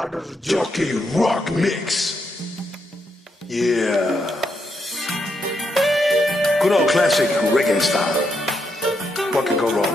Hard Jockey Rock Mix. Yeah. Good old classic reggae style. What could go wrong?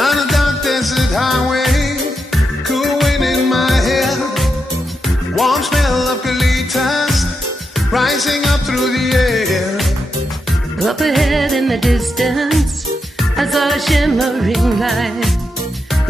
On a dark desert highway, warm smell of colitas rising up through the air. Up ahead in the distance, I saw a shimmering light.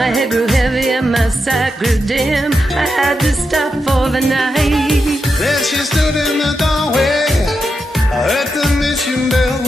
My head grew heavy and my sight grew dim. I had to stop for the night. There she stood in the doorway. I heard the mission bell.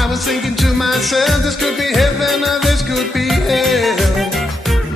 I was thinking to myself, this could be heaven or this could be hell.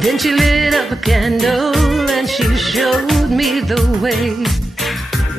Then she lit up a candle showed me the way.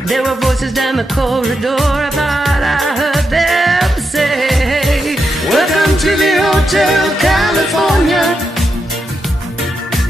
There were voices down the corridor. I thought I heard them say, Welcome to the Hotel California.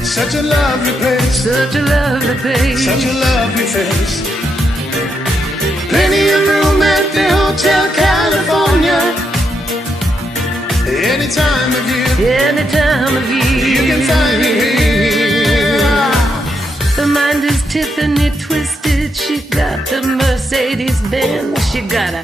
Such a lovely place, Such a lovely place. such a lovely face. Plenty of room at the Hotel California. Any time of year, Any time of year. you can find me here. Tiffany twisted. She got the Mercedes Benz. She got a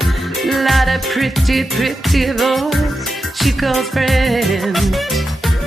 lot of pretty, pretty boys. She calls friends.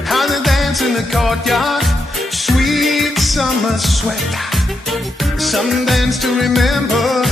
How they dance in the courtyard, sweet summer sweat. Some dance to remember,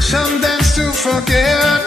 some dance to forget.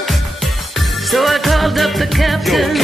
So I called up the captain.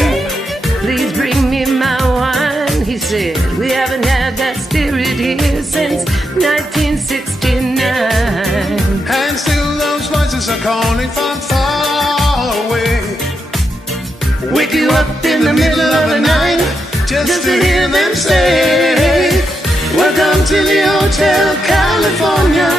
Please bring me my wine. He said, We haven't had that spirit here Wake you up in the middle of the night just to hear them say, Welcome to the Hotel California.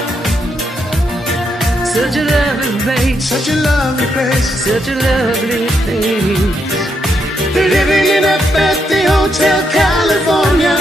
Such a lovely place. Such a lovely place. Such a lovely place. Living it up at the Hotel California.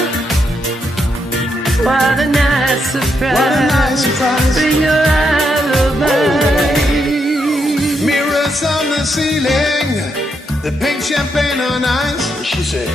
What a nice surprise. What a nice surprise. Bring your alibi. Oh. Mirrors on the ceiling, the pink champagne on ice. She said,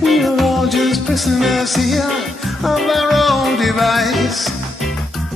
We are all just prisoners here of our own device.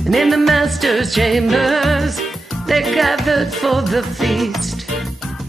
And in the master's chambers, they gathered for the feast.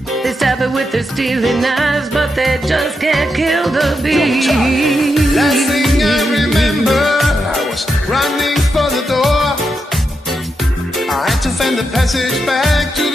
They stab it with their steely knives, but they just can't kill the beast. Last thing I remember, I was running for the door. I had to find the passage back to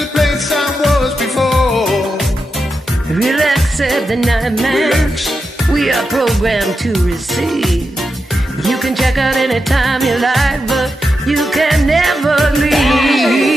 said the night man. Relax. We are programmed to receive. You can check out anytime you like, but you can never leave.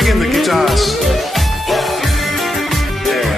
In the guitars? Yeah.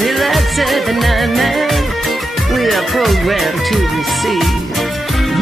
Relax, said the night man. We are programmed to receive.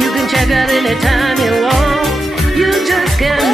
You can check out anytime you want. You just can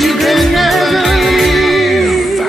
you can never leave.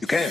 You can.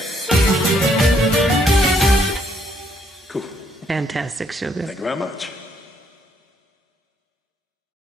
Cool. Fantastic sugar. Thank you very much.